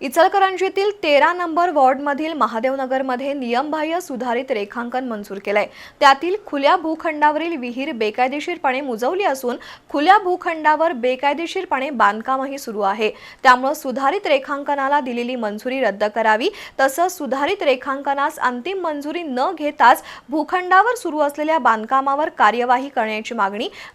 इचलकरंजीतील तेरा नंबर वॉर्डमधील महादेवनगरमध्ये नियमबाह्य सुधारित रेखांकन मंजूर केलंय. त्यातील खुल्या भूखंडावरील विहीर बेकायदेशीरपणे मुजवली असून खुल्या भूखंडावर बेकायदेशीरपणे बांधकामही सुरू आहे. त्यामुळे सुधारित रेखांकनाला दिलेली मंजुरी रद्द करावी तसंच सुधारित रेखांकनास अंतिम मंजुरी न घेताच भूखंडावर सुरू असलेल्या बांधकामावर कार्यवाही करण्याची मागणी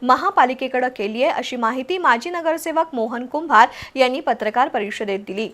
महापालिकेकडे केली आहे अशी माहिती माजी नगरसेवक मोहन कुंभार यांनी पत्रकार परिषदेत दिली.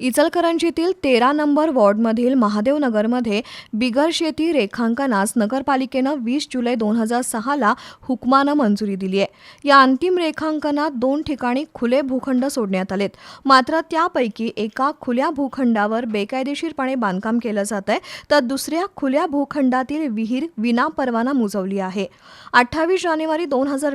इचलकरंजीतील तेरा नंबर वॉर्डमधील महादेवनगरमध्ये बिगर शेती रेखांकनास नगरपालिकेनं वीस जुलै दोन हजार सहाला हुकमानं मंजुरी दिली आहे. या अंतिम रेखांकनात दोन ठिकाणी खुले भूखंड सोडण्यात आलेत. मात्र त्यापैकी एका खुल्या भूखंडावर बेकायदेशीरपणे बांधकाम केलं जात आहे तर दुसऱ्या खुल्या भूखंडातील विहीर विनापरवाना मुजवली आहे. अठ्ठावीस जानेवारी दोन हजार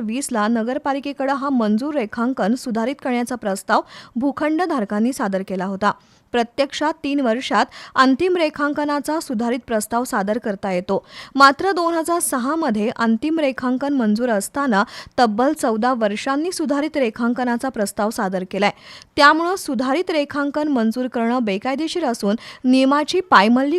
वीसला नगरपालिकेकडे हा मंजूर रेखांकन सुधारित करण्याचा प्रस्ताव भूखंडधारकांनी सादर केला होता. प्रत्यक्षात तीन वर्षात अंतिम रेखांकनाचा सुधारित प्रस्ताव सादर करता येतो. मात्र दोन हजार सहामध्ये अंतिम रेखांकन मंजूर असताना तब्बल चौदा वर्षांनी सुधारित रेखांकनाचा प्रस्ताव सादर केलाय. त्यामुळं सुधारित रेखांकन मंजूर करणं बेकायदेशीर असून नियमाची पायमल्ली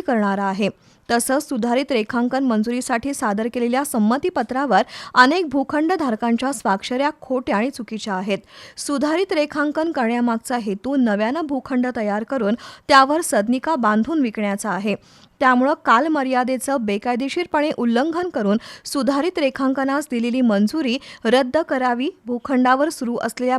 करणारा आहे. तसंच सुधारित रेखांकन मंजुरीसाठी सादर केलेल्या संमतीपत्रावर अनेक भूखंडधारकांच्या स्वाक्षऱ्या खोट्या आणि चुकीच्या आहेत. सुधारित रेखांकन करण्यामागचा हेतू नव्यानं भूखंड तयार करून त्यावर सदनिका बांधून विकण्याचा आहे. त्यामुळं कालमर्यादेचं बेकायदेशीरपणे उल्लंघन करून सुधारित रेखांकनास दिलेली मंजुरी रद्द करावी भूखंडावर सुरू असलेल्या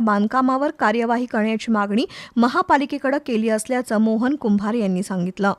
बांधकामावर कार्यवाही करण्याची मागणी महापालिकेकडे केली असल्याचं मोहन कुंभार यांनी सांगितलं.